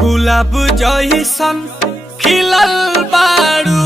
गुलाब जैसन खिलल बारू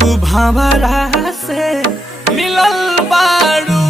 तू भंवरा से मिलल बारू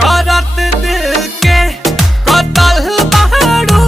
करत दिल के कतल बारू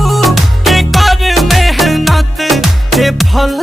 के कर मेहनत के फल